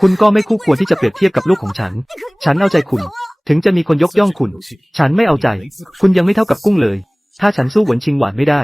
คุณก็ไม่คู่ควรที่จะเปรียบเทียบกับลูกของฉัน ฉันเอาใจคุณ ถึงจะมีคนยกย่องคุณ ฉันไม่เอาใจ คุณยังไม่เท่ากับกุ้งเลย ถ้าฉันสู้หวนชิงหวานไม่ได้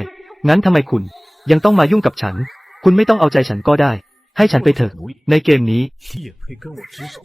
งั้นทำไมคุณ ยังต้องมายุ่งกับฉัน คุณไม่ต้องเอาใจฉันก็ได้ ให้ฉันไปเถอะ ในเกมนี้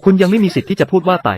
คุณยังไม่มีสิทธิ์ที่จะพูดว่าไป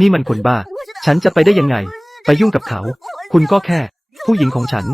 นี่มันคนบ้า ฉันจะไปได้ยังไง ไปยุ่งกับเขา คุณก็แค่ ผู้หญิงของฉัน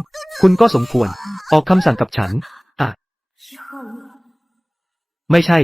คุณก็สมควร ออกคำสั่งกับฉัน อะ ไม่ใช่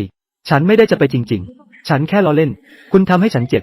ฉันไม่ได้จะไปจริง ๆ ฉันแค่ล้อเล่น คุณทำให้ฉันเจ็บ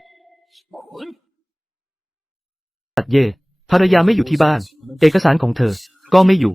ตัดเย่ ภรรยาไม่อยู่ที่บ้าน เอกสารของเธอ ก็ไม่อยู่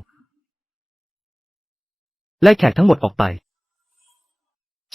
ไล่แขกทั้งหมดออกไป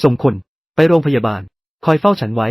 ส่งคนไปโรงพยาบาล คอยเฝ้าฉันไว้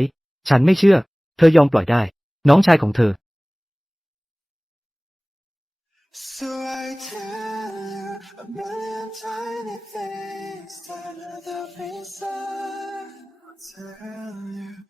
ฉันไม่เชื่อ เธอยอมปล่อยได้ น้องชายของเธอ So tell you.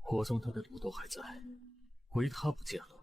火中他的毒都还在，唯他不见了。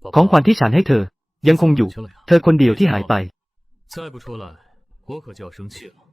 宝 ของขวัญที่ฉันให้เธอ ยังคงอยู่ 回去了呀 เธอคนเดียวที่หายไป 再不出来，我可就要生气了。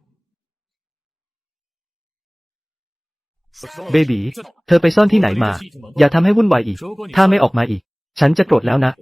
เบบีเธอไปซ่อนที่ไหนมา อย่าทำให้วุ่นวายอีก ถ้าไม่ออกมาอีก ฉันจะโกรธแล้วนะ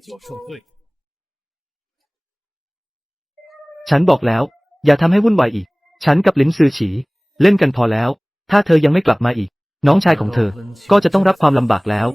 ฉันบอกแล้ว อย่าทำให้วุ่นวายอีก ฉันกับลินซือฉี เล่นกันพอแล้ว ถ้าเธอยังไม่กลับมาอีก น้องชายของเธอ ก็จะต้องรับความลำบากแล้ว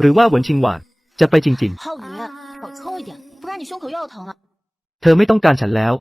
หรือว่าหวนชิงหวานจะไปจริง ๆ 不然你胸口又要疼了。 ๆ เธอไม่ต้องการฉันแล้ว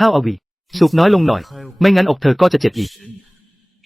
ห้าวอวี สูบน้อยลงหน่อย ไม่งั้นอกเธอก็จะเจ็บอีก 十年，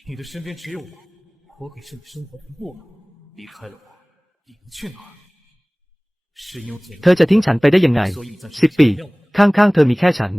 你的身边只有我，我给是你生活的过路。离开了我，你能去哪儿？是因为 เธอจะทิ้งฉันไปได้ยังไง 所以你暂时 สิบปี 原谅我 ข้างๆ เธอมีแค่ฉัน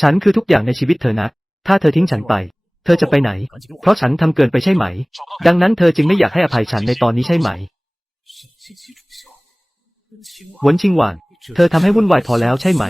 ฉันคือทุกอย่างในชีวิตเธอนะ ถ้าเธอทิ้งฉันไป เธอจะไปไหน เพราะฉันทำเกินไปใช่ไหม ดังนั้นเธอจึงไม่อยากให้อภัยฉันในตอนนี้ใช่ไหมหวนชิงหวาน เธอทำให้วุ่นวายพอแล้วใช่ไหม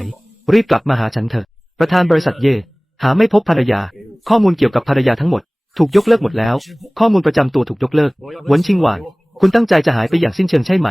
รีบกลับมาหาฉันเถอะ ประธานบริษัทเย่หาไม่พบภรรยา ข้อมูลเกี่ยวกับภรรยาทั้งหมด ถูกยกเลิกหมดแล้ว ข้อมูลประจำตัวถูกยกเลิก หวนชิงหวาน คุณตั้งใจจะหายไปอย่างสิ้นเชิงใช่ไหม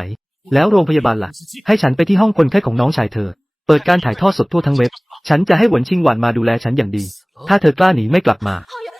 แล้วโรงพยาบาลละ่ะ ให้ฉันไปที่ห้องคนไข้ของน้องชายเธอ เปิดการถ่ายทอดสดทั่วทั้งเว็บ ฉันจะให้หวนชิงหวานมาดูแลฉันอย่างดี ถ้าเธอกล้าหนีไม่กลับมา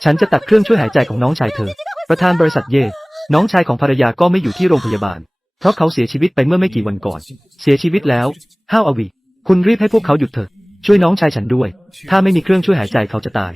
ฉันจะตัดเครื่องช่วยหายใจของน้องชายเธอ ประธานบริษัทเย่น้องชายของภรรยาก็ไม่อยู่ที่โรงพยาบาล เพราะเขาเสียชีวิตไปเมื่อไม่กี่วันก่อน เสียชีวิตแล้วห้าวอวี คุณรีบให้พวกเขาหยุดเถอะ ช่วยน้องชายฉันด้วย ถ้าไม่มีเครื่องช่วยหายใจเขาจะตาย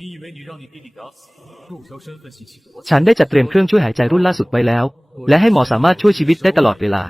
ฉันได้จัดเตรียมเครื่องช่วยหายใจรุ่นล่าสุดไว้แล้ว และให้หมอสามารถช่วยชีวิตได้ตลอดเวลา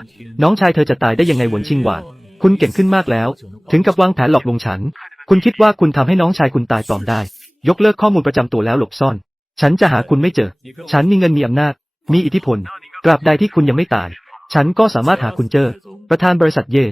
น้องชายเธอจะตายได้ยังไงวนชิงหวาน คุณเก่งขึ้นมากแล้ว ถึงกับวางแผนหลอกลวงฉัน คุณคิดว่าคุณทำให้น้องชายคุณตายปลอมได้ ยกเลิกข้อมูลประจำตัวแล้วหลบซ่อน ฉันจะหาคุณไม่เจอ ฉันมีเงินมีอำนาจ มีอิทธิพล ตราบใดที่คุณยังไม่ตาย ฉันก็สามารถหาคุณเจอ ประธานบริษัทเย่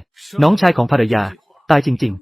น้องชายของภรรยา ตายจริง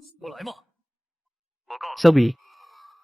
ๆ สวี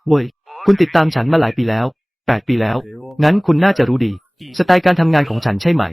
เว้ย คุณติดตามฉันมาหลายปีแล้ว แปดปีแล้ว งั้นคุณน่าจะรู้ดี สไตล์การทำงานของฉันใช่ไหม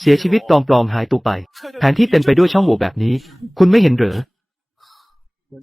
เสียชีวิตปลอมๆหายตัวไป แผนที่เต็มไปด้วยช่องโหว่แบบนี้ คุณไม่เห็นเหรอ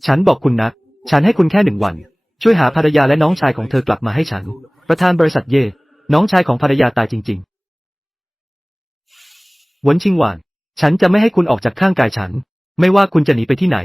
ฉันบอกคุณนัก ฉันให้คุณแค่หนึ่งวัน ช่วยหาภรรยาและน้องชายของเธอกลับมาให้ฉัน ประธานบริษัทเย่ น้องชายของภรรยาตายจริงๆหวนชิงหวาน ฉันจะไม่ให้คุณออกจากข้างกายฉัน ไม่ว่าคุณจะหนีไปที่ไหน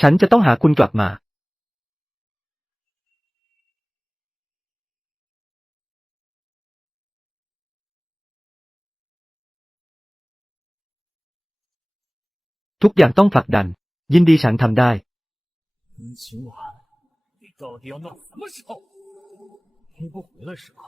ฉันจะต้องหาคุณกลับมา ทุกอย่างต้องผลักดัน ยินดีฉันทำได้ 到底要闹什么时候？你不回来是吧？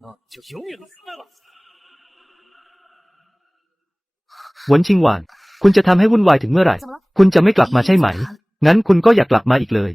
那你就永远的死在了。 หวนชิงหวาน คุณจะทำให้วุ่นวายถึงเมื่อไหร่ 怎么了？ คุณจะไม่กลับมาใช่ไหม งั้นคุณก็อย่ากลับมาอีกเลย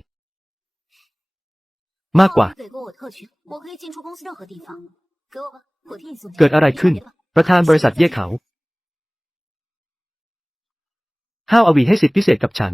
มากกว่า 浩宇给过我特权，我可以进出公司任何地方。给我吧，我替你送钱。 เกิดอะไรขึ้น 别吧 ประธานบริษัทเย่เขา ห้าวอวีให้สิทธิพิเศษกับฉัน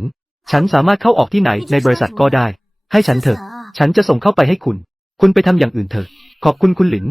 ฉันสามารถเข้าออกที่ไหนในบริษัทก็ได้ ให้ฉันเถอะ ฉันจะส่งเข้าไปให้คุณ คุณไปทำอย่างอื่นเถอะ ขอบคุณคุณหลิน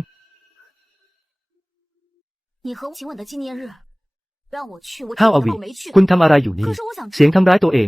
ข้าวอวีคุณทำอะไรอยู่นี่ เสียงทำร้ายตัวเอง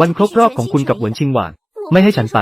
วันครบรอบของคุณกับหวนชิงหวาน ไม่ให้ฉันไป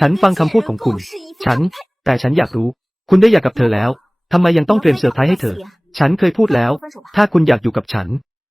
ฉันฟังคำพูดของคุณ ฉัน แต่ฉันอยากรู้ คุณได้อยากกับเธอแล้วทำไมยังต้องเตรียมเสื้อไพรส์ให้เธอ ฉันเคยพูดแล้ว ถ้าคุณอยากอยู่กับฉัน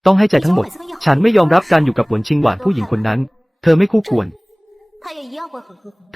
ต้องให้ใจทั้งหมด ฉันไม่ยอมรับการอยู่กับหวนชิงหวานผู้หญิงคนนั้น เธอไม่คู่ควร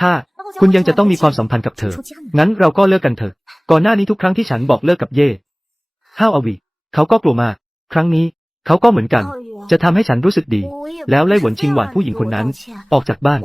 ถ้าคุณยังจะต้องมีความสัมพันธ์กับเธอ งั้นเราก็เลิกกันเถอะ ก่อนหน้านี้ทุกครั้งที่ฉันบอกเลิกกับเย่ห้าวอวีเขาก็กลัวมาก ครั้งนี้ เขาก็เหมือนกัน จะทำให้ฉันรู้สึกดี แล้วไล่หวนชิงหวานผู้หญิงคนนั้น ออกจากบ้าน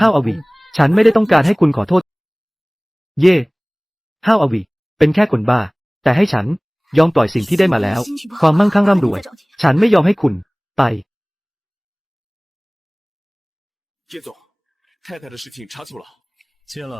ห้าวอวีฉันไม่ได้ต้องการให้คุณขอโทษ เย่ ห้าวอวีเป็นแค่คนบ้า แต่ให้ฉันยอมปล่อยสิ่งที่ได้มาแล้ว ความมั่งคั่งร่ำรวย ฉันไม่ยอมให้คุณ ไป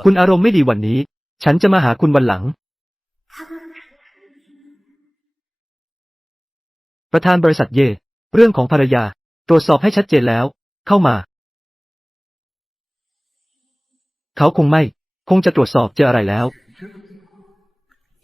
คุณอารมณ์ไม่ดีวันนี้ ฉันจะมาหาคุณวันหลัง ประธานบริษัทเย่เรื่องของภรรยา ตรวจสอบให้ชัดเจนแล้ว เข้ามา เขาคงไม่ คงจะตรวจสอบเจออะไรแล้ว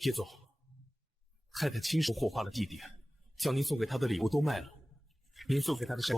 叶总，太太亲手火化了弟弟，将您送给她的礼物都卖了，您送给她的是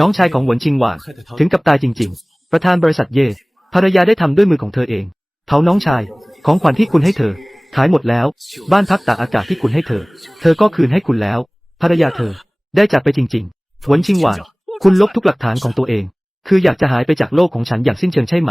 น้องชายของหวนชิงหวาน 太太她 ถึงกับตายจริง ๆ ประธานบริษัทเย่ภรรยาได้ทำด้วยมือของเธอเองเผาน้องชาย ของขวัญที่คุณให้เธอ ขายหมดแล้ว บ้านพักตากอากาศที่คุณให้เธอ เธอก็คืนให้คุณแล้ว ภรรยาเธอ ได้จากไปจริง ๆ หวนชิงหวาน คุณลบทุกหลักฐานของตัวเอง คืออยากจะหายไปจากโลกของฉันอย่างสิ้นเชิงใช่ไหม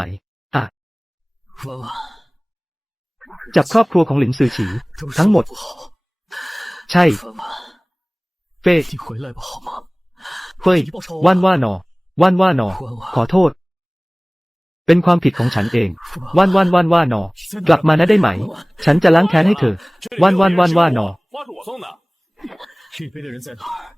อ่ะ 婉婉， จับครอบครัวของหลินซือฉี ทั้งหมด ใช่เฟ่เฟ่ว่านว่านอ ว่านว่านอ ขอโทษ เป็นความผิดของฉันเอง ว่านว่านว่านว่านอ กลับมานะได้ไหม ฉันจะล้างแค้นให้เธอ ว่านว่านว่านว่านอ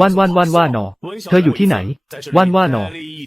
ว่านว่านว่านว่านอ เธออยู่ที่ไหน ว่านว่านอ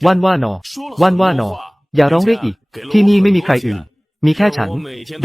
ว่านว่านอ ว่านว่านอ อย่าร้องเรียกอีก ที่นี่ไม่มีใครอื่น มีแค่ฉัน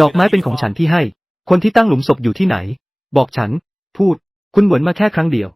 ดอกไม้เป็นของฉันที่ให้ คนที่ตั้งหลุมศพอยู่ที่ไหน บอกฉัน พูด คุณหวนมาแค่ครั้งเดียว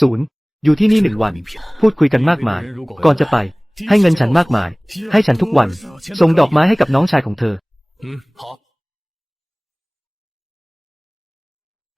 ศูนย์อยู่ที่นี่หนึ่งวัน พูดคุยกันมากมาย ก่อนจะไป ให้เงินฉันมากมาย ให้ฉันทุกวัน ส่งดอกไม้ให้กับน้องชายของเธอ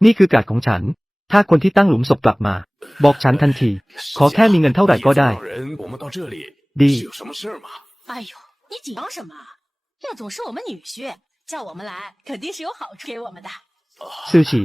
นี่คือกาดของฉัน ถ้าคนที่ตั้งหลุมศพกลับมา บอกฉันทันที ขอแค่มีเงินเท่าไหร่ก็ได้ ดี 是有什么事儿吗？哎呦，你紧张什么？叶总是我们女婿，叫我们来肯定是有好处给我们的。 ซื่อฉี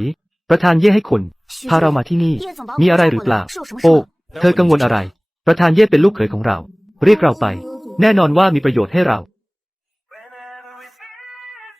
ประธานเย่ให้คุณ พาเรามาที่นี่ มีอะไรหรือเปล่า โอ้ เธอกังวลอะไร ประธานเย่เป็นลูกเขยของเรา เรียกเราไป แน่นอนว่ามีประโยชน์ให้เรา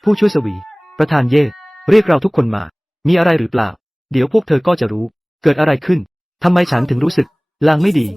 ผู้ช่วยสวี ประธานเย่เรียกเราทุกคนมา มีอะไรหรือเปล่า เดี๋ยวพวกเธอก็จะรู้ เกิดอะไรขึ้น ทำไมฉันถึงรู้สึก ลางไม่ดี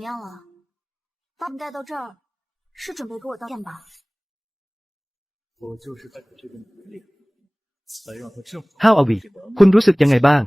ห้าวอวีคุณรู้สึกยังไงบ้าง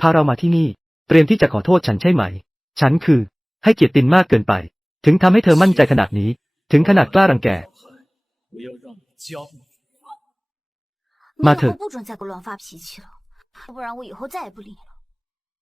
พาเรามาที่นี่ เตรียมที่จะขอโทษฉันใช่ไหม ฉันคือ ให้เกียรติตินมากเกินไป ถึงทำให้เธอมั่นใจขนาดนี้ ถึงขนาดกล้ารังแก มาเถอะ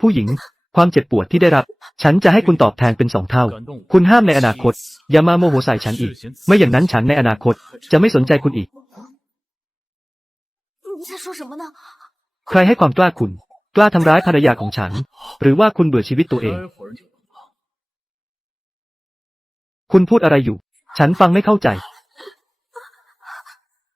ผู้หญิง ความเจ็บปวดที่ได้รับ ฉันจะให้คุณตอบแทนเป็นสองเท่า คุณห้ามในอนาคต อย่ามาโมโหใส่ฉันอีก ไม่อย่างนั้นฉันในอนาคตจะไม่สนใจคุณอีก ใครให้ความกล้าคุณ กล้าทำร้ายภรรยาของฉัน หรือว่าคุณเบื่อชีวิตตัวเอง คุณพูดอะไรอยู่ ฉันฟังไม่เข้าใจ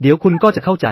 เดี๋ยวคุณก็จะเข้าใจ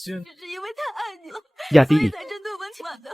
只是因为太爱你了， อย่าตี 所以 อีก 才针对温情婉的。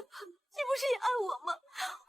你不是也爱我吗？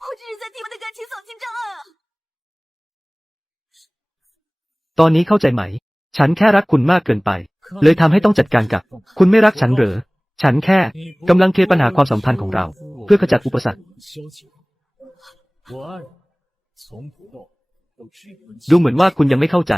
我只是在替我们的感情扫清障碍啊！ ตอนนี้เข้าใจไหม ฉันแค่รักคุณมากเกินไป เลยทำให้ต้องจัดการกับ คุณไม่รักฉันเหรอ ฉันแค่กำลังเคลียร์ปัญหาความสัมพันธ์ของเรา เพื่อขจัดอุปสรรค 消极。我爱你，从不到都只有温情 ดูเหมือนว่าคุณยังไม่เข้าใจ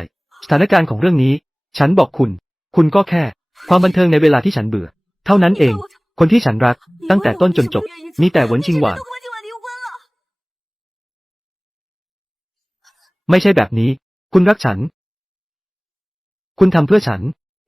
สถานการณ์ของเรื่องนี้ ฉันบอกคุณ คุณก็แค่ ความบันเทิงในเวลาที่ฉันเบื่อ เท่านั้นเอง คนที่ฉันรัก ตั้งแต่ต้นจนจบ มีแต่หวนชิงหวาน ไม่ใช่แบบนี้ คุณรักฉัน คุณทำเพื่อฉัน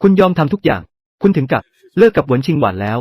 คุณยอมทำทุกอย่าง คุณถึงกับเลิกกับหวนชิงหวานแล้ว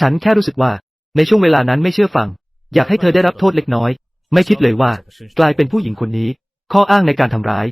ฉันแค่รู้สึกว่า ในช่วงเวลานั้นไม่เชื่อฟัง อยากให้เธอได้รับโทษเล็กน้อย ไม่คิดเลยว่า กลายเป็นผู้หญิงคนนี้ ข้ออ้างในการทำร้าย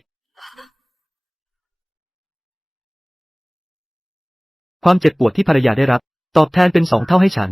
ความเจ็บปวดที่ภรรยาได้รับ ตอบแทนเป็นสองเท่าให้ฉัน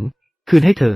คืนให้เธอ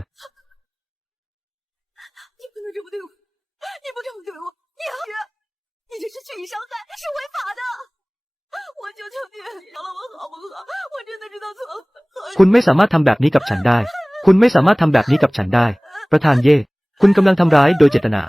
คุณไม่สามารถทำแบบนี้กับฉันได้ คุณไม่สามารถทำแบบนี้กับฉันได้ ประธานเย่ คุณกำลังทำร้ายโดยเจตนา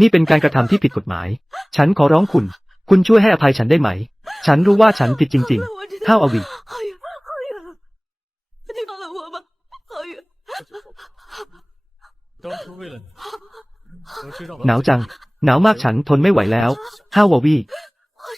นี่เป็นการกระทำที่ผิดกฎหมาย ฉันขอร้องคุณ คุณช่วยให้อภัยฉันได้ไหม ฉันรู้ว่าฉันผิดจริงๆเท่าอวีหนาวจัง หนาวมากฉันทนไม่ไหวแล้วห้าววี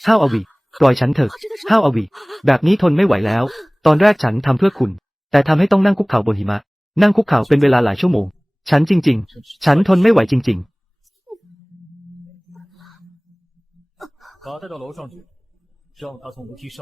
ห้าวอวีปล่อยฉันเถอะห้าวอวีแบบนี้ทนไม่ไหวแล้ว ตอนแรกฉันทำเพื่อคุณ แต่ทำให้ต้องนั่งคุกเข่าบนหิมะ นั่งคุกเข่าเป็นเวลาหลายชั่วโมง ฉันจริง ๆ ฉันทนไม่ไหวจริง ๆ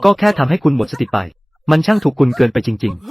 ก็แค่ทำให้คุณหมดสติไป มันช่างถูกคุณเกินไปจริง ๆ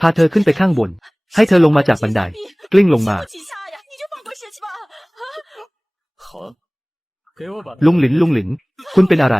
พาเธอขึ้นไปข้างบน ให้เธอลงมาจากบันได กลิ้งลงมา ลุงหลินลุงหลิน คุณเป็นอะไร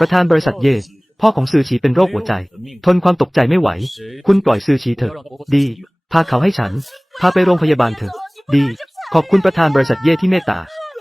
ประธานบริษัทเยส พ่อของซือฉีเป็นโรคหัวใจ ทนความตกใจไม่ไหว คุณปล่อยซือฉีเถอะ ดี พาเขาให้ฉัน พาไปโรงพยาบาลเถอะ ดี ขอบคุณประธานบริษัทเย่ที่เมตตา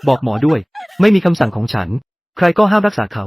บอกหมอด้วย ไม่มีคำสั่งของฉัน ใครก็ห้ามรักษาเขา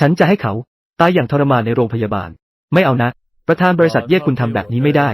ฉันจะให้เขาตายอย่างทรมานในโรงพยาบาล ไม่เอานะ ประธานบริษัทเย่คุณทำแบบนี้ไม่ได้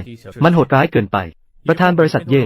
มันโหดร้ายเกินไป ประธานบริษัทเย่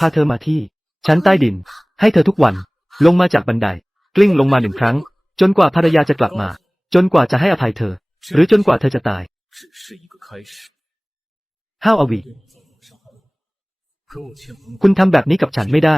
พาเธอมาที่ ชั้นใต้ดิน ให้เธอทุกวัน ลงมาจากบันได กลิ้งลงมาหนึ่งครั้ง จนกว่าภรรยาจะกลับมา จนกว่าจะให้อภัยเธอ หรือจนกว่าเธอจะตายห้าวอวีคุณทำแบบนี้กับฉันไม่ได้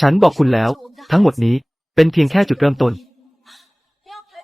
ฉันบอกคุณแล้ว ทั้งหมดนี้เป็นเพียงแค่จุดเริ่มต้น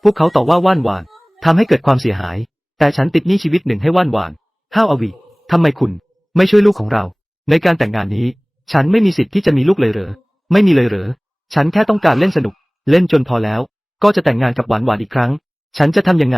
พวกเขาต่อว่าว่านหวานทำให้เกิดความเสียหาย แต่ฉันติดหนี้ชีวิตหนึ่งให้ว่านหวานห้าวอวีทำไมคุณไม่ช่วยลูกของเรา ในการแต่งงานนี้ ฉันไม่มีสิทธิ์ที่จะมีลูกเลยเหรอ ไม่มีเลยเหรอ ฉันแค่ต้องการเล่นสนุก เล่นจนพอแล้ว ก็จะแต่งงานกับหวานหวานอีกครั้ง ฉันจะทำยังไง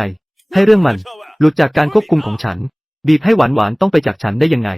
ให้เรื่องมัน หลุดจากการควบคุมของฉัน บีบให้หวานหวานต้องไปจากฉันได้ยังไง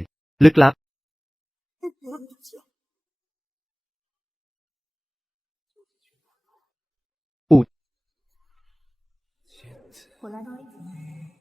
ลึกลับ 我来到一起，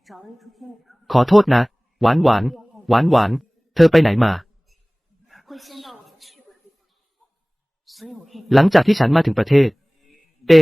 找了一处天然， ขอโทษนะ หวานหวาน หวานหวาน เธอไปไหนมา 会先到 หลังจากที่ฉันมาถึงประเทศ เอ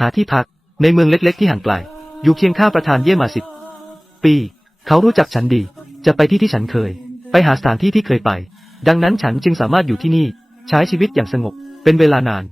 หาที่พัก ในเมืองเล็ก ๆ ที่ห่างไกล อยู่เคียงข้างประธานเย่มาสิบปี เขารู้จักฉันดี จะไปที่ที่ฉันเคย ไปหาสถานที่ที่เคยไป ดังนั้นฉันจึงสามารถอยู่ที่นี่ ใช้ชีวิตอย่างสงบ เป็นเวลานาน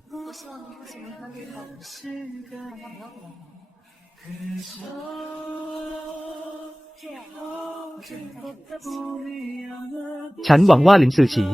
ฉันหวังว่าหลินสือฉี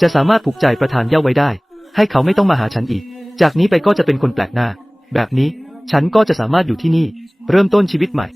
จะสามารถผูกใจประธานเย่าไว้ได้ ให้เขาไม่ต้องมาหาฉันอีก จากนี้ไปก็จะเป็นคนแปลกหน้า แบบนี้ฉันก็จะสามารถอยู่ที่นี่ เริ่มต้นชีวิตใหม่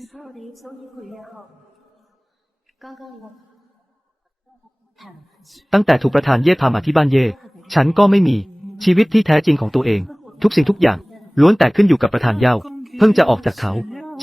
ตั้งแต่ถูกประธานเย่พามาที่บ้านเย่ ฉันก็ไม่มีชีวิตที่แท้จริงของตัวเอง ทุกสิ่งทุกอย่าง ล้วนแต่ขึ้นอยู่กับประธานเย่า เพิ่งจะออกจากเขา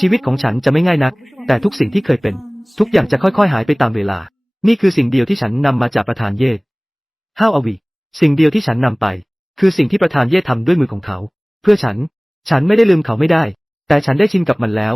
ชีวิตของฉันจะไม่ง่ายนัก แต่ทุกสิ่งที่เคยเป็น ทุกอย่างจะค่อยๆ หายไปตามเวลา นี่คือสิ่งเดียวที่ฉันนำมาจากประธานเย่ห้าวอวี สิ่งเดียวที่ฉันนำไป คือสิ่งที่ประธานเย่ทำด้วยมือของเขา เพื่อฉัน ฉันไม่ได้ลืมเขาไม่ได้ แต่ฉันได้ชินกับมันแล้ว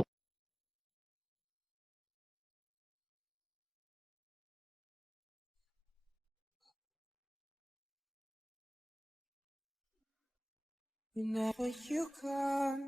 Whenever you come,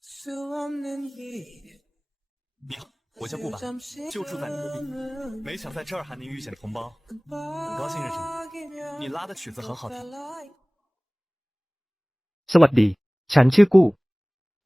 so I'm in here. 我叫顾板，就住在你隔壁。没想在这儿还能遇见同胞，很高兴认识你。你拉的曲子很好听。สวัสดี ฉันชื่อกู้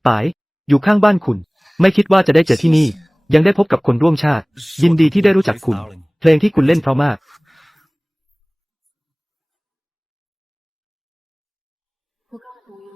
ปาย อยู่ข้างบ้านคุณ ไม่คิดว่าจะได้เจอที่นี่ ยังได้พบกับคนร่วมชาติ ยินดีที่ได้รู้จักคุณ เพลงที่คุณเล่นเพราะมาก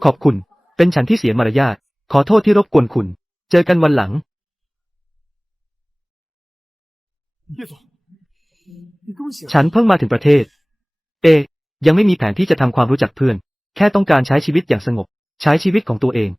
ขอบคุณ เป็นฉันที่เสียมารยาท ขอโทษที่รบกวนคุณ เจอกันวันหลัง ฉันเพิ่งมาถึงประเทศ เอ ยังไม่มีแผนที่จะทำความรู้จักเพื่อน แค่ต้องการใช้ชีวิตอย่างสงบ ใช้ชีวิตของตัวเอง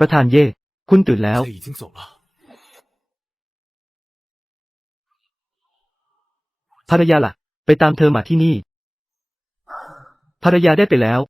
ประธานเย่ คุณตื่นแล้ว ภรรยาล่ะ ไปตามเธอมาที่นี่ ภรรยาได้ไปแล้ว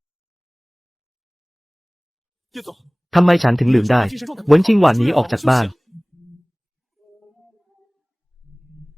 ทำไมฉันถึงลืมได้วินชิงหวานหนีออกจากบ้าน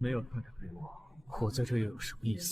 没有太太陪我，我在这又有什么意思？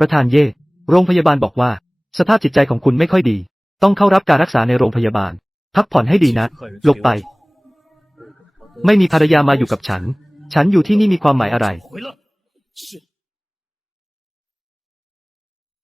ประธานเย่ โรงพยาบาลบอกว่า สภาพจิตใจของคุณไม่ค่อยดี ต้องเข้ารับการรักษาในโรงพยาบาล พักผ่อนให้ดีนะ หลบไป ไม่มีภรรยามาอยู่กับฉัน ฉันอยู่ที่นี่มีความหมายอะไร 回来。是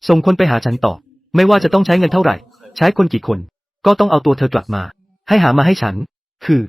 ส่งคนไปหาฉันต่อ ไม่ว่าจะต้องใช้เงินเท่าไหร่ ใช้คนกี่คน ก็ต้องเอาตัวเธอกลับมา ให้หามาให้ฉัน คือ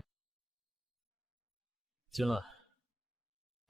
金兰，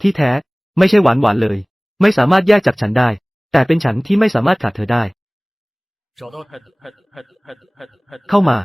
ที่แท้ ไม่ใช่หวานหวานเลย ไม่สามารถแยกจากฉันได้ แต่เป็นฉันที่ไม่สามารถขาดเธอได้ เข้ามา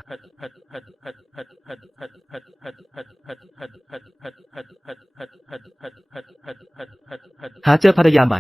หาเจอภรรยาไหม